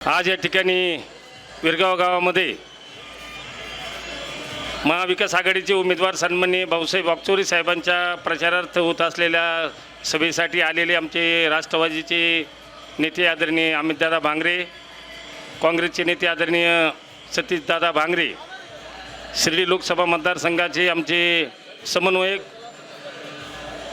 आज या ठिकाणी विरगाव गावामध्ये महाविकास आघाडीचे उमेदवार सन्माननीय भाऊसाहेब वागचोरी साहेबांच्या प्रचारार्थ होत असलेल्या सभेसाठी आलेले आमचे राष्ट्रवादीचे नेते आदरणीय अमितदादा भांगरे काँग्रेसचे नेते आदरणीय सतीशदादा भांगरे शिर्डी लोकसभा मतदारसंघाचे आमचे समन्वयक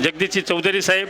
जगदीशजी चौधरी साहेब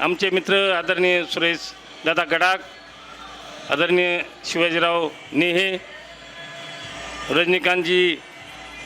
आमचे मित्र आदरणीय सुरेश दादा गडाख आदरणीय शिवाजीराव नेहे रजनीकांतजी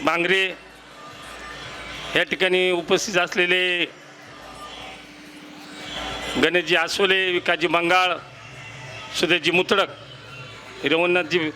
बांगरे या ठिकाणी उपस्थित असलेले गणेशजी आसोले विकासजी बंगाळ सुदेशजी मुतडक हिरवनाथजी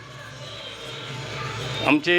आमचे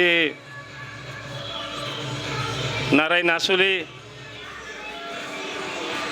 नारायण आसोले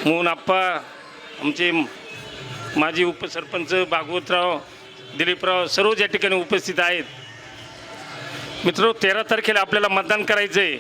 मोहन आप्पा आमचे माजी उपसरपंच भागवतराव दिलीपराव सर्वच या ठिकाणी उपस्थित आहेत. मित्र तेरा तारखेला आपल्याला मतदान करायचं आहे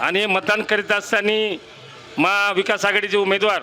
आणि हे मतदान करीत असताना महाविकास आघाडीचे उमेदवार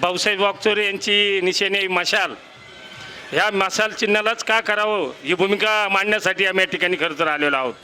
भाऊसाहेब वागचोरे यांची निशाणी मशाल. ह्या मशाल चिन्हालाच का करावं ही भूमिका मांडण्यासाठी आम्ही या ठिकाणी खरं तर आलेलो आहोत.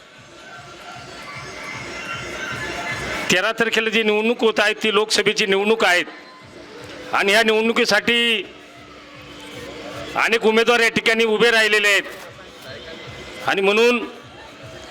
तेरा तारखेला जी निवडणूक होत आहे ती लोकसभेची निवडणूक आहेत. आणि ह्या निवडणुकीसाठी अनेक उमेदवार या ठिकाणी उभे राहिलेले आहेत. आणि म्हणून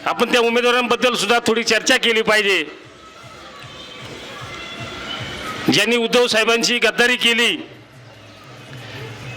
आपण त्या उमेदवारांबद्दल सुद्धा थोडी चर्चा केली पाहिजे. ज्यांनी उद्धव साहेबांची गद्दारी केली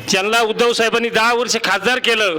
ज्यांना उद्धव साहेबांनी दहा वर्ष खासदार केलं.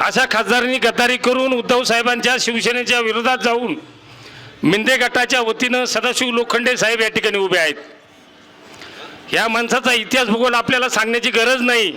अशा खासदारांनी गद्दारी करून उद्धव साहेबांच्या शिवसेनेच्या विरोधात जाऊन मिंदे गटाच्या वतीनं सदाशिव लोखंडे साहेब या ठिकाणी उभे आहेत. या माणसाचा इतिहास भूगोल आपल्याला सांगण्याची गरज नाही.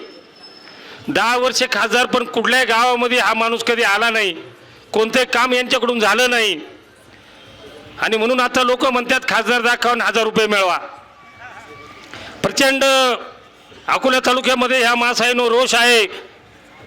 दहा वर्षे खासदार पण कुठल्याही गावामध्ये हा माणूस कधी आला नाही. कोणते काम यांच्याकडून झालं नाही. आणि म्हणून आता लोक म्हणतात खासदार दाखवून हजार रुपये मिळवा. प्रचंड अकोला तालुक्यामध्ये ह्या मासाहेनो रोष आहे.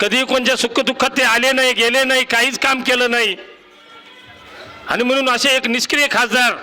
कधी कोणत्या सुखदुःखात ते आले नाही गेले नाही काहीच काम केलं नाही. आणि म्हणून असे एक निष्क्रिय खासदार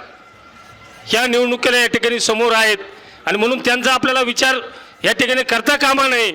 या निवडणुकीला या ठिकाणी समोर आहेत. आणि म्हणून त्यांचा आपल्याला विचार या ठिकाणी करता कामा नये.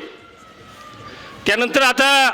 त्यानंतर आता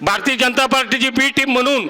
भारतीय जनता पार्टीची बी टीम म्हणून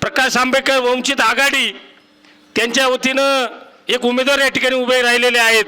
प्रकाश आंबेडकर वंचित आघाडी त्यांच्या वतीनं एक उमेदवार या ठिकाणी उभे राहिलेले आहेत.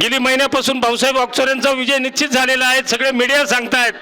गेली महिन्यापासून भाऊसाहेब ऑक्सोरेंचा विजय निश्चित झालेला आहे सगळे मीडिया सांगतायत.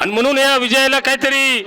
आणि म्हणून या विजयाला काहीतरी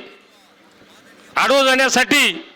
आडव जाण्यासाठी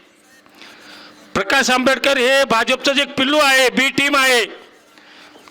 प्रकाश आंबेडकर हे भाजपचं जे पिल्लू आहे बी टीम आहे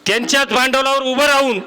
त्यांच्याच भांडवलावर उभं राहून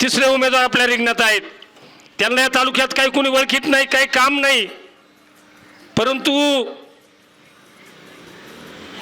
तिसरे उमेदवार आपल्या रिंगणात आहेत. त्यांना या तालुक्यात काही कोणी ओळखीत नाही काही काम नाही. परंतु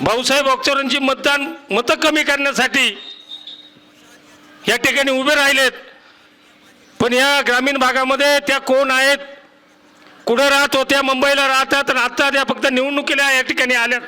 भाऊसाहेब अक्षरांची मतदान मतं कमी करण्यासाठी या ठिकाणी उभे राहिलेत. पण या ग्रामीण भागामध्ये त्या कोण आहेत कुठं राहत होत्या मुंबईला राहतात आणि आत्ता त्या फक्त निवडणुकीला या ठिकाणी आल्या.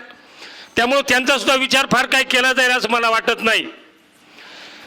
त्यामुळं त्यांचा सुद्धा विचार फार काही केला जाईल असं मला वाटत नाही.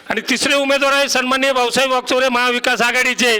आणि तिसरे उमेदवार आहे सन्मान्य भाऊसाहेब वागचौरे महाविकास आघाडीचे.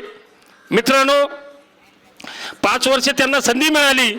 मित्रांनो पाच वर्ष त्यांना संधी मिळाली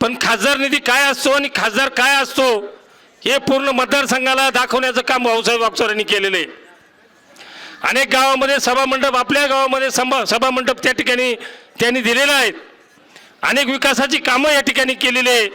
पण खासदार निधी काय असतो आणि खासदार काय असतो हे पूर्ण मतदारसंघाला दाखवण्याचं काम भाऊसाहेब वागचौऱ्यांनी केलेलं. आहे अनेक गावामध्ये सभामंडप आपल्या गावामध्ये सभा सभामंडप त्या ठिकाणी त्यांनी दिलेलं आहेत अनेक विकासाची कामं या ठिकाणी केलेली आहे.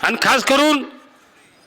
आणि खास करून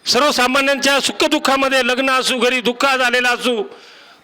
सर्वसामान्यांच्या सुखदुःखामध्ये लग्न असू घरी दुःख झालेला असू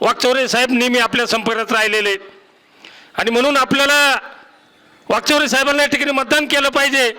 वागचौरे साहेब नेहमी आपल्या संपर्कात राहिलेले आहेत. आणि म्हणून आपल्याला वागचौरे साहेबांना या ठिकाणी मतदान केलं पाहिजे.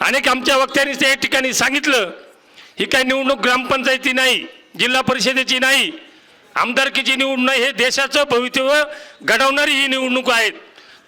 अनेक आमच्या वक्त्यांनी त्या ठिकाणी सांगितलं ही काही निवडणूक ग्रामपंचायती नाही जिल्हा परिषदेची नाही आमदारकीची निवडणूक हे देशाचं भवितव्य घडवणारी ही निवडणूक आहेत.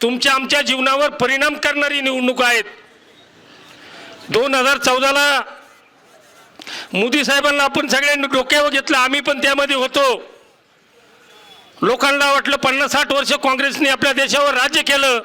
तुमच्या आमच्या जीवनावर परिणाम करणारी निवडणूक आहेत. दोन हजार चौदाला मोदी साहेबांना आपण सगळ्यांनी डोक्यावर घेतलं आम्ही पण त्यामध्ये होतो. लोकांना वाटलं पन्नास साठ वर्ष काँग्रेसने आपल्या देशावर राज्य केलं.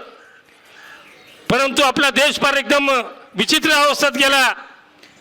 परंतु आपला देश फार एकदम विचित्र अवस्थेत गेला.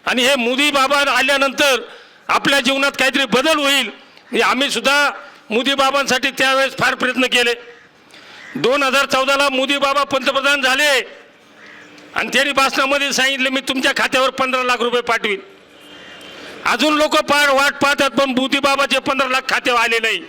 आणि हे मोदी बाबा आल्यानंतर आपल्या जीवनात काहीतरी बदल होईल. आम्ही सुद्धा मोदी बाबांसाठी त्यावेळेस फार प्रयत्न केले. दोन हजार चौदाला मोदी बाबा पंतप्रधान झाले. आणि त्यांनी भाषणामध्ये सांगितलं मी तुमच्या खात्यावर पंधरा लाख रुपये पाठवीन. अजून लोक पार वाट पाहतात पण बुद्धिबाबाचे पंधरा लाख खाते आले नाही.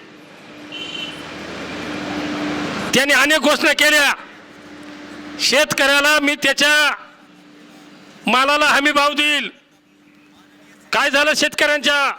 त्यांनी अनेक घोषणा केल्या. शेतकऱ्याला मी त्याच्या मालाला हमी भाव देईल. काय झालं शेतकऱ्यांच्या?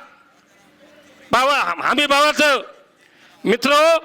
भावा हमी भावाचं. मित्र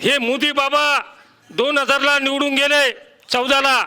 हे मोदी बाबा दोन हजारला निवडून गेले चौदाला.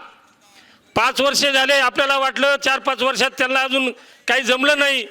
पाच वर्षे झाले आपल्याला वाटलं चार पाच वर्षात त्यांना अजून काही जमलं नाही.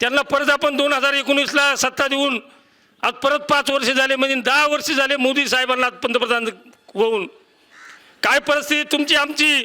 त्यांना परत आपण दोन हजार एकोणीसला सत्ता देऊन आज परत पाच वर्ष झाले म्हणजे दहा वर्ष झाले मोदी साहेबांना पंतप्रधान होऊन. काय परिस्थिती तुमची आमची?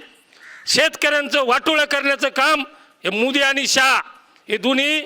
शेतकऱ्यांचं वाटोळं करण्याचं काम हे मोदी आणि शाह हे दोन्ही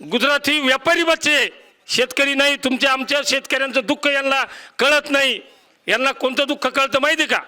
गुजराती व्यापारी बच्चे. शेतकरी नाही तुमच्या आमच्या शेतकऱ्यांचं दुःख यांना कळत नाही. यांना कोणतं दुःख कळतं माहिती का?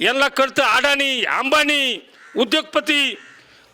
यांना कळतं अडाणी अंबानी उद्योगपती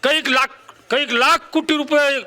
कैक लाख कैक लाख कोटी रुपये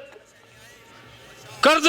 कर्ज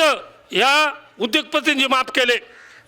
या उद्योगपतींनी माफ केले.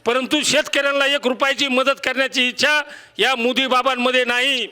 परंतु शेतकऱ्यांना एक रुपयाची मदत करण्याची इच्छा या मोदी बाबांमध्ये नाही.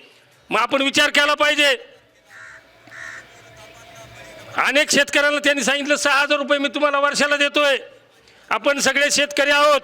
मग आपण विचार केला पाहिजे. अनेक शेतकऱ्यांना त्यांनी सांगितलं सहा हजार रुपये मी तुम्हाला वर्षाला देतोय. आपण सगळे शेतकरी आहोत.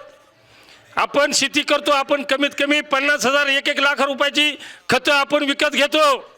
आपण शेती करतो आपण कमीत कमी पन्नास हजार एक एक लाख रुपयाची खतं आपण विकत घेतो.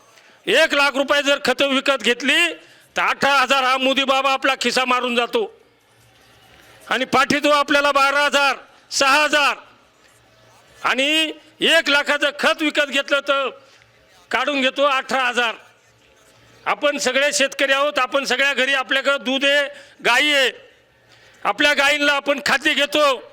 एक लाख रुपये जर खतं विकत घेतली तर अठरा हजार हा मोदी बाबा आपला खिसा मारून जातो. आणि पाठीतो आपल्याला बारा हजार सहा हजार. आणि एक लाखाचं खत विकत घेतलं तर काढून घेतो अठरा हजार. आपण सगळे शेतकरी आहोत आपण सगळ्या घरी आपल्याकडं दूध आहे गाई आहे. आपल्या गायींना आपण खाद्य घेतो.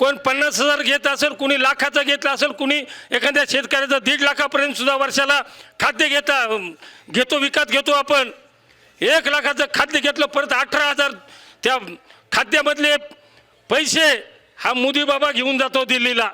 कोण पन्नास हजार घेत असेल कुणी लाखाचं घेतलं असेल कुणी एखाद्या शेतकऱ्याचं दीड लाखापर्यंत सुद्धा वर्षाला खाद्य घेता घेतो विकत घेतो आपण. एक लाखाचं खाद्य घेतलं परत अठरा हजार त्या खाद्यामधले पैसे हा मोदी बाबा घेऊन जातो दिल्लीला.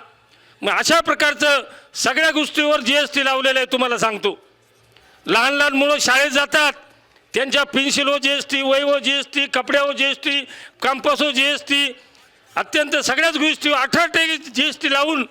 मग अशा प्रकारचं सगळ्या गोष्टीवर जी एस टी लावलेलं आहे तुम्हाला सांगतो. लहान लहान मुलं शाळेत जातात त्यांच्या पेन्सिलवर जी एस टी वहीवर जी एस टी कपड्यावर जी एस टी कंपासवर जी एस टी अत्यंत सगळ्याच गोष्टी अठरा टक्के जी एस टी लावून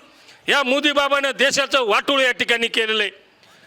या मोदी बाबानं देशाचं वाटोळ या ठिकाणी केलेलं आहे.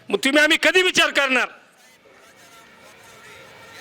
मग तुम्ही आम्ही कधी विचार करणार?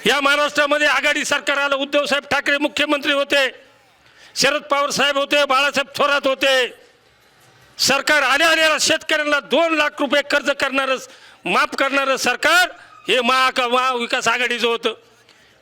या महाराष्ट्रामध्ये आघाडी सरकार आलं उद्धवसाहेब ठाकरे मुख्यमंत्री होते शरद पवार साहेब होते बाळासाहेब थोरात होते. सरकार आल्या आल्या शेतकऱ्यांना दोन लाख रुपये कर्ज करणारं माफ करणारं सरकार हे महा महाविकास आघाडीचं होतं.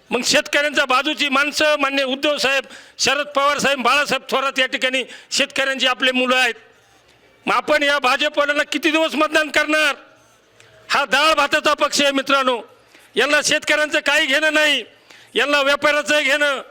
मग शेतकऱ्यांच्या बाजूची माणसं मान्य उद्धव साहेब शरद पवार साहेब बाळासाहेब थोरात या ठिकाणी शेतकऱ्यांची आपले मुलं आहेत. मग आपण या भाजपवाल्यांना किती दिवस मतदान करणार? हा डाळ भाताचा पक्ष आहे मित्रांनो. यांना शेतकऱ्यांचं काही घेणं नाही. यांना व्यापाऱ्याचं घेणं.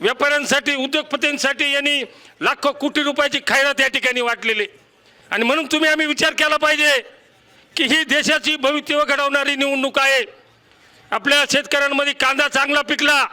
व्यापाऱ्यांसाठी उद्योगपतींसाठी यांनी लाखो कोटी रुपयाची खैरात या ठिकाणी वाटलेली. आणि म्हणून तुम्ही आम्ही विचार केला पाहिजे की ही देशाची भवितव्य घडवणारी निवडणूक आहे. आपल्या शेतकऱ्यांमध्ये कांदा चांगला पिकला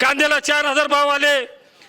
कांद्याला चार हजार भाव आले.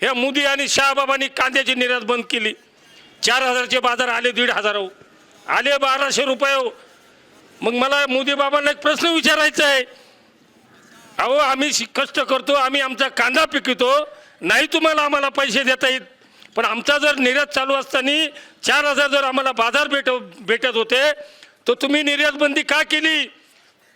ह्या मोदी आणि शहाबाबांनी कांद्याची निर्यात बंद केली. चार हजारचे बाजार आले दीड हजार आले बाराशे रुपये. मग मला मोदी बाबांना एक प्रश्न विचारायचा आहे. अहो आम्ही कष्ट करतो आम्ही आमचा कांदा पिकवतो नाही तुम्हाला आम्हाला पैसे देता येत. पण आमचा जर निर्यात चालू असताना चार हजार जर आम्हाला बाजार भेट भेटत होते तर तुम्ही निर्यात बंदी का केली?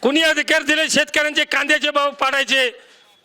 कुणी अधिकार दिले? शेतकऱ्यांचे कांद्याचे भाव पाडायचे.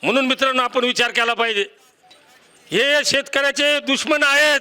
म्हणून मित्रांनो आपण विचार केला पाहिजे. हे शेतकऱ्याचे दुश्मन आहेत.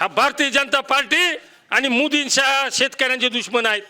हा भारतीय जनता पार्टी आणि मोदींच्या शेतकऱ्यांचे दुश्मन आहेत.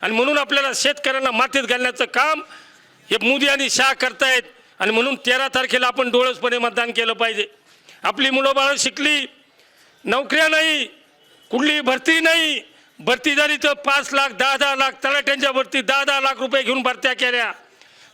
आणि म्हणून आपल्याला शेतकऱ्यांना मातीत घालण्याचं काम हे मोदी आणि शाह करतायत. आणि म्हणून तेरा तारखेला आपण डोळसपणे मतदान केलं पाहिजे. आपली मुलं बाळं शिकली. नोकऱ्या नाही. कुठली भरती नाही. भरती झाली तर पाच लाख दहा दहा लाख तलाट्यांच्या भरती दहा दहा लाख रुपये घेऊन भरत्या केल्या.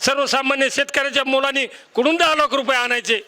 सर्वसामान्य शेतकऱ्याच्या मुलांनी कुठून दहा लाख रुपये आणायचे?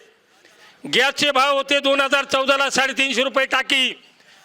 गॅसचे भाव होते दोन हजार चौदाला साडेतीनशे रुपये टाकी.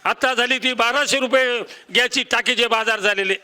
आत्ता झाली ती बाराशे रुपये गॅसची टाकीचे बाजार झालेले.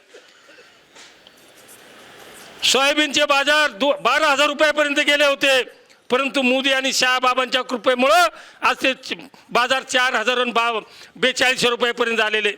सोयाबीनचे बाजार दो बारा हजार रुपयापर्यंत गेले होते. परंतु मोदी आणि शहाबाबांच्या कृपेमुळं आज ते बाजार चार हजार बा बेचाळीसशे रुपयापर्यंत आलेले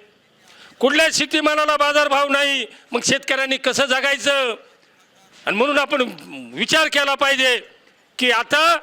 कुठल्या शेतीमालाला बाजारभाव नाही? मग शेतकऱ्यांनी कसं जगायचं? आणि म्हणून आपण विचार केला पाहिजे की आता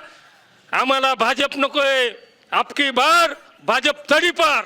आम्हाला भाजप नकोय. आपकी बार भाजप तडीपार.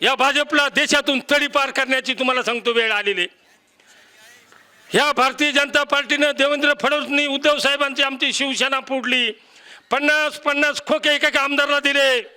या भाजपला देशातून तडीपार करण्याची तुम्हाला सांगतो वेळ आलेली. ह्या भारतीय जनता पार्टीनं देवेंद्र फडणवीस उद्धव साहेबांची आमची शिवसेना फोडली. पन्नास पन्नास खोके एका आमदारला दिले.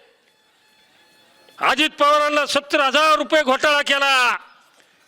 अजित पवारांना सत्तर हजार रुपये घोटाळा केला.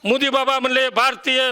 मोदी बाबा म्हणले भारतीय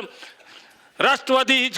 राष्ट्रवादी ही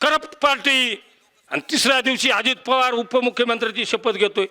करप्ट पार्टी. आणि तिसऱ्या दिवशी अजित पवार उपमुख्यमंत्र्याची शपथ घेतोय.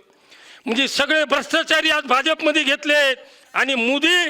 म्हणजे सगळे भ्रष्टाचारी आज भाजपमध्ये घेतले. आणि मोदी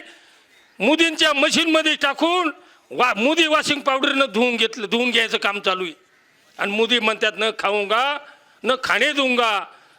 मोदींच्या मशीनमध्ये टाकून वा मोदी वॉशिंग पावडरनं धुवून घेतलं धुवून घ्यायचं काम चालू आहे. आणि मोदी म्हणतात न खाऊंगा न खाणे दूंगा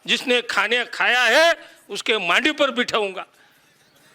जिसने खाने खाया है उसके मांडी पर बिठाऊंगा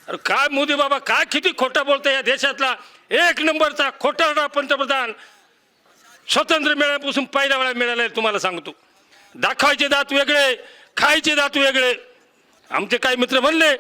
अरे काय मोदी बाबा काय किती खोटं बोलतं या देशातला? एक नंबरचा खोटारडा पंतप्रधान स्वतंत्र मिळाल्यापासून पहिल्या वेळा मिळालाय तुम्हाला सांगतो. दाखवायचे दात वेगळे खायचे दात वेगळे. आमचे काही मित्र म्हणले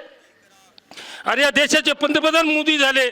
अरे या देशाचे पंतप्रधान मोदी झाले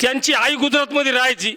त्यांची आई गुजरातमध्ये राहायची.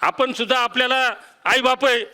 आपण सुद्धा आपल्याला आई बाप आहे.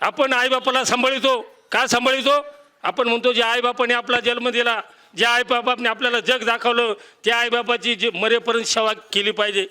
आपण आईबापाला सांभाळितो. का सांभाळितो? आपण म्हणतो जे आईबापाने आपला जन्म दिला ज्या आईबापाने आपल्याला जग दाखवलं त्या आईबापाची जे मरेपर्यंत सेवा केली पाहिजे.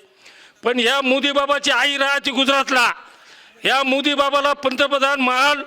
पण ह्या मोदी बाबाची आई राहायची गुजरातला. ह्या मोदी बाबाला पंतप्रधान महाल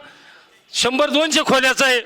शंभर दोनशे खोल्याचा आहे.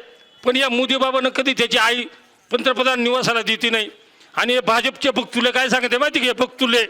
पण या मोदी बाबानं कधी त्याची आई पंतप्रधान निवासाला देती नाही. आणि हे भाजपचे भक्तुले काय सांगते माहिती घे भक्तुले.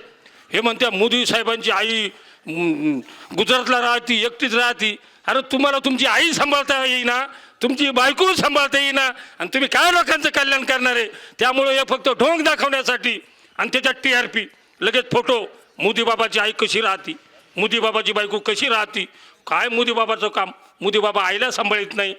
हे म्हणत्या मोदी साहेबांची आई गुजरातला राहती एकटीच राहती. अरे तुम्हाला तुमची आई सांभाळता येईना तुमची बायको सांभाळता येईना आणि तुम्ही काय लोकांचं कल्याण करणार आहे? त्यामुळे हे फक्त ढोंग दाखवण्यासाठी आणि त्याच्यात टी आर पी लगेच फोटो मोदी बाबाची आई कशी राहती? मोदी बाबाची बायको कशी राहती? काय मोदी बाबाचं काम? मोदी बाबा आईला सांभाळत नाही.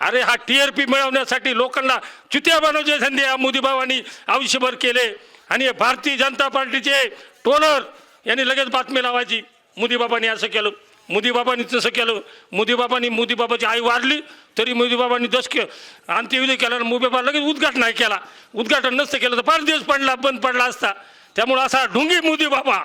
अरे हा टी आर पी मिळवण्यासाठी लोकांना चुत्या बनवचे संधी या मोदी बाबांनी आयुष्यभर केले. आणि हे भारतीय जनता पार्टीचे टोलर यांनी लगेच बातमी लावायची. मोदीबाबांनी असं केलं. मोदीबाबांनी तसं केलं. मोदीबाबांनी मोदीबाबाची आई वाढली तरी मोदीबाबांनी दस के अंत्यविधी केला आणि मोदी लगेच उद्घाटन नाही केला. उद्घाटन नसतं केलं तर फार दिवस पडला बंद पडला असता. त्यामुळं असा ढुंगी मोदीबाबा.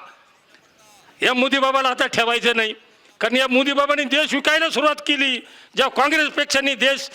या मोदीबाबाला आता ठेवायचं नाही. कारण या मोदीबाबांनी देश विकायला सुरुवात केली. ज्या काँग्रेसपेक्षांनी देश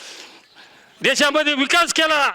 देशामध्ये विकास केला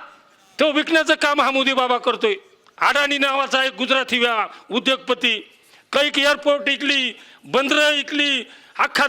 तो विकण्याचं काम हा मोदीबाबा करतोय. अडाणी नावाचा एक गुजराती उद्योगपती. कैक एअरपोर्ट इकली बंदरं इकली अख्खा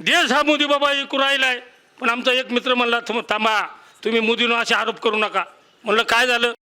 देश हा मोदी बाबा राहिला राहिलाय. पण आमचा एक मित्र म्हणला तुम थांबा तुम्ही मोदीनं असे आरोप करू नका. म्हणलं काय झालं?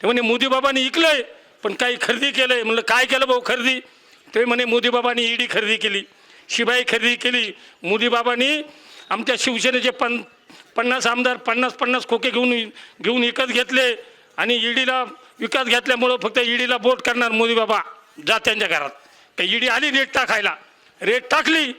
ते म्हणे मोदी बाबाने इकलंय पण काही खरेदी केलंय. म्हणलं काय केलं भाऊ खरेदी? ते म्हणे मोदी बाबांनी ईडी खरेदी केली शिबाई खरेदी केली मोदी बाबांनी आमच्या शिवसेनेचे पन पन्नास आमदार पन्नास पन्नास खोके घेऊन घेऊन विकत घेतले आणि ईडीला विकत घेतल्यामुळं फक्त ईडीला बोट करणार मोदी बाबा. जा त्यांच्या घरात. का ईडी आली रेट टाकायला. रेट टाकली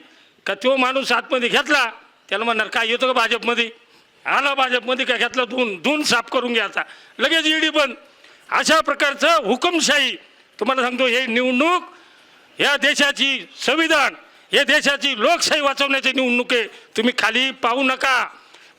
का तो माणूस आतमध्ये घेतला. त्याला म्हणणार काय येतो का भाजपमध्ये? आला भाजपमध्ये काय घेतला? धुवून धुवून साफ करून घ्यायचा लगेच ईडी बंद अशा प्रकारचं हुकुमशाही तुम्हाला सांगतो हे निवडणूक या देशाची संविधान या देशाची लोकशाही वाचवण्याची निवडणूक आहे. तुम्ही खाली पाहू नका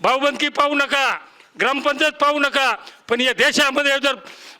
भाऊबंदकी पाहू नका ग्रामपंचायत पाहू नका. पण या देशामध्ये जर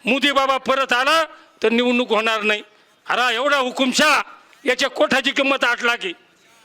मोदी बाबा परत आला तर निवडणूक होणार नाही. अरे एवढा हुकुमशा याच्या कोठाची किंमत आठ लाख आहे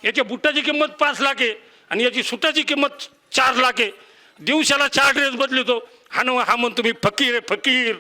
याच्या बुटाची किंमत पाच लाख आहे आणि याची सुटाची किंमत चार लाख. आहे दिवसाला चार ड्रेस बदलतो हा न हा म्हणतो मी फकीर आहे फकीर.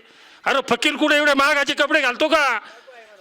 अरे फकीर कुठे एवढे महागाचे कपडे घालतो का?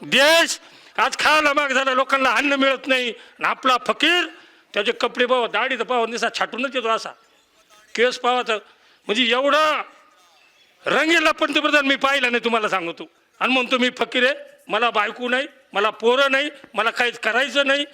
देश आज खायला महाग झाला लोकांना अन्न मिळत नाही. आणि आपला फकीर त्याचे कपडे पाहू दाढी तर पाहा निसा छाटूनच येतो असा. केस पावाचं म्हणजे एवढा रंगेला पंतप्रधान मी पाहिला नाही तुम्हाला सांगतो. आणि म्हणतो मी फकीर आहे. मला बायको नाही मला पोरं नाही मला काहीच करायचं नाही.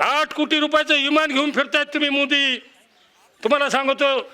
आठ कोटी रुपयाचं विमान घेऊन फिरतायत तुम्ही मोदी. तुम्हाला सांगतो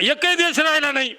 एकही देश राहिला नाही.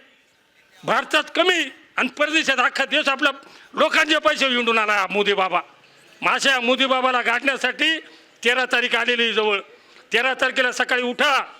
भारतात कमी आणि परदेशात अख्खा देश आपल्या लोकांचे पैसे विंडून आला मोदी बाबा. माझ्या मोदी बाबाला गाठण्यासाठी तेरा तारीख आलेली जवळ. तेरा तारखेला सकाळी उठा.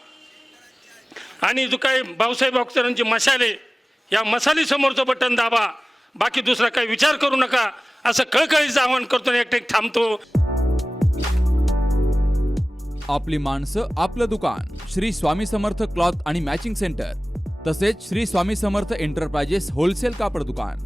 आणि जो काही भाऊसाहेब अख्तरांची मसाले या मसालीसमोरचं बटन दाबा. बाकी दुसरा काही विचार करू नका. असं कळकळीचं आवाहन करतो एकटेक एकटे थांबतो. आपली माणसं आपलं दुकान. श्री स्वामी समर्थ क्लॉथ आणि मॅचिंग सेंटर. तसेच श्री स्वामी समर्थ एंटरप्राइजेस होलसेल कापड दुकान.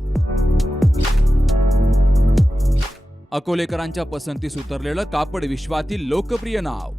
अकोलेकरांच्या पसंतीस उतरलेलं कापड विश्वातील लोकप्रिय नाव.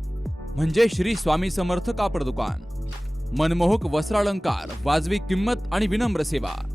म्हणजे श्री स्वामी समर्थ कापड दुकान. मनमोहक वस्त्रालंकार वाजवी किंमत आणि विनम्र सेवा.